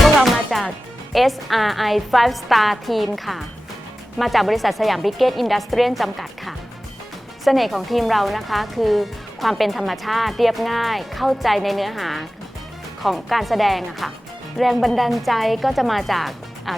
พวกเรามาจาก SRI Five Star Team ค่ะ มาจากบริษัทสยามบริเกตอินดัสเทรียลจำกัดค่ะ เสน่ห์ของทีมเรานะคะคือความเป็นธรรมชาติเรียบง่าย เข้าใจในเนื้อหา ของการแสดงอะค่ะ แรงบันดาลใจก็จะมาจาก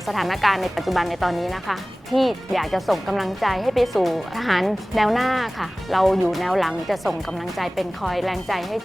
สถานการณ์ในปัจจุบันในตอนนี้นะคะ ที่อยากจะส่งกำลังใจให้ไปสู่ทหารแนวหน้าค่ะ เราอยู่แนวหลังจะส่งกำลังใจเป็นคอยแรงใจให้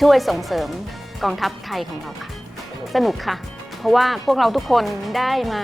ช่วยส่งเสริมกองทัพไทยของเราค่ะ สนุกค่ะ เพราะว่าพวกเราทุกคนได้มา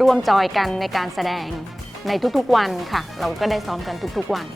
ร่วมจอยกันในการแสดงในทุกๆวันค่ะ เราก็ได้ซ้อมกันทุกๆวัน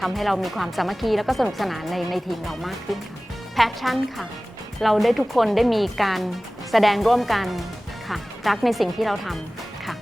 ทำให้เรามีความสามัคคีแล้วก็สนุกสนานในในทีมเรามากขึ้นค่ะแพชชั่นค่ะ เราได้ทุกคนได้มีการแสดงร่วมกันค่ะ รักในสิ่งที่เราทำค่ะ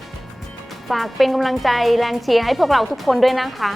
ฝากเป็นกำลังใจแรงเชียร์ให้พวกเราทุกคนด้วยนะคะ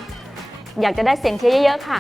อยากจะได้เสียงเชียร์เยอะๆค่ะ